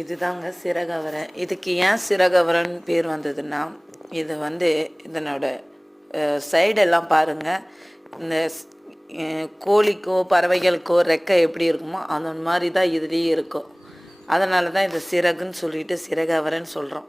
இதுதாங்க சிறகவரை. இதுக்கு ஏன் சிறகவரன் பேர் வந்ததுன்னா இது வந்து இதனோட சைடெல்லாம் பாருங்கள் இந்த கோழிக்கோ பறவைகளுக்கோ ரெக்கை எப்படி இருக்குமோ அந்த மாதிரி தான் இதுலேயும் இருக்கும். அதனால தான் இந்த சிறகுன்னு சொல்லிட்டு சிறகவரைன்னு சொல்கிறோம்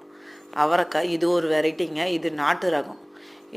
அவரைக்காய் இது ஒரு வெரைட்டிங்க இது நாட்டு ரகம்.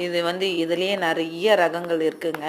இது வந்து இதுலேயே நிறைய ரகங்கள் இருக்குங்க.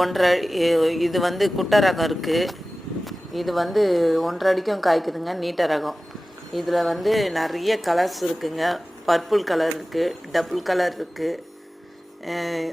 ஒன்றரை இது வந்து குட்டை ரகம் இருக்குது இது வந்து ஒன்றரை அடிக்கும் காய்க்குதுங்க நீட்ட ரகம். இதில் வந்து நிறைய கலர்ஸ் இருக்குங்க. பர்பிள் கலர் இருக்குது டபுள் கலர் இருக்குது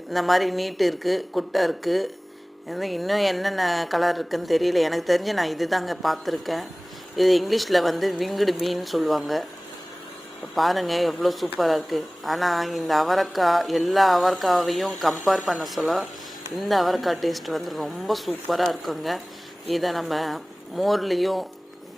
இந்த மாதிரி நீட்டு இருக்குது குட்டை இருக்குது இன்னும் இன்னும் என்னென்ன கலர் இருக்குதுன்னு தெரியல. எனக்கு தெரிஞ்சு நான் இது தாங்க பார்த்துருக்கேன். இது இங்கிலீஷில் வந்து விங்குடு பீன்னு சொல்லுவாங்க. பாருங்கள் எவ்வளோ சூப்பராக இருக்குது ஆனால் இந்த அவரைக்காய் எல்லா அவரைக்காவையும் கம்பேர் பண்ண சொல்ல இந்த அவரைக்காய் டேஸ்ட் வந்து ரொம்ப சூப்பராக இருக்குங்க. இதை நம்ம மோர்லேயும்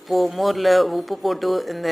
போ மோரில் உப்பு போட்டு இந்த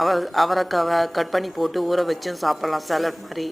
அவ அவரைக்காவை கட் பண்ணி போட்டு ஊற வச்சும் சாப்பிட்லாம் சேலட் மாதிரி.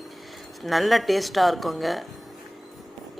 நல்ல டேஸ்ட்டாக இருக்குங்க.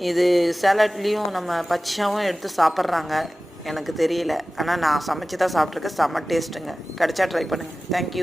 இது சேலட்லேயும் நம்ம பச்சையாகவும் எடுத்து சாப்பிட்றாங்க. எனக்கு தெரியல. ஆனால் நான் சமைச்சு தான் சாப்பிட்ருக்கேன் செம்ம டேஸ்ட்டுங்க கிடச்சா ட்ரை பண்ணுங்கள் தேங்க்யூ